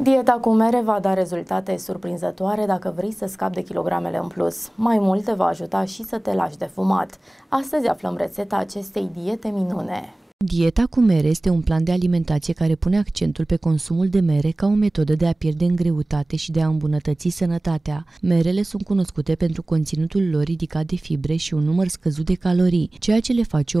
Dieta cu mere va da rezultate surprinzătoare dacă vrei să scapi de kilogramele în plus. Mai mult te va ajuta și să te lași de fumat. Astăzi aflăm rețeta acestei diete minune. Dieta cu mere este un plan de alimentație care pune accentul pe consumul de mere ca o metodă de a pierde în greutate și de a îmbunătăți sănătatea. Merele sunt cunoscute pentru conținutul lor ridicat de fibre și un număr scăzut de calorii, ceea ce le face o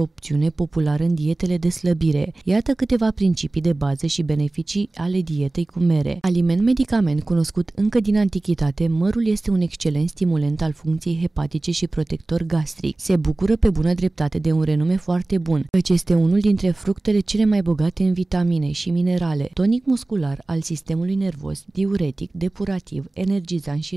opțiune populară în dietele de slăbire. Iată câteva principii de bază și beneficii ale dietei cu mere. Aliment-medicament cunoscut încă din antichitate, mărul este un excelent stimulant al funcției hepatice și protector gastric. Se bucură pe bună dreptate de un renume foarte bun, căci este unul dintre fructele cele mai bogate în vitamine și minerale, tonic muscular al sistemului nervos, diuretic, depurativ, energizant și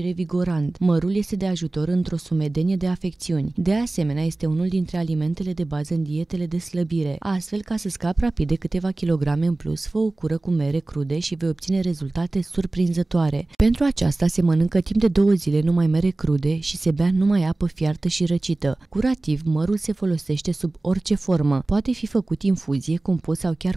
revigorant. Mărul este de ajutor într-o sumedenie de afecțiuni. De asemenea, este unul dintre alimentele de bază în dietele de slăbire. Astfel, ca să scapi rapid de câteva kilograme în plus, fă o cură cu mere crude și vei obține rezultate surprinzătoare. Pentru aceasta se mănâncă timp de două zile numai mere crude și se bea numai apă fiartă și răcită. Curativ, mărul se folosește sub orice formă. Poate fi făcut infuzie, compus sau chiar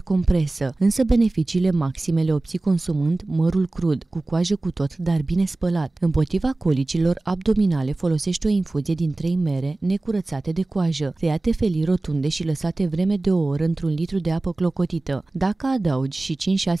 compresă, însă beneficiile maxime le obții consumând mărul crud, cu coajă cu tot, dar bine spălat. Împotriva colicilor abdominale folosește o infuzie din trei mere necurățate de coajă, tăiate felii rotunde și lăsate vreme de o oră într-un litru de apă clocotită. Dacă adaugi și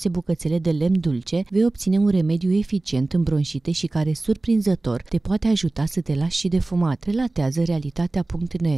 5-6 bucățele de lemn dulce, vei obține un remediu eficient în bronșite și care, surprinzător, te poate ajuta să te lași și de fumat, relatează realitatea.net.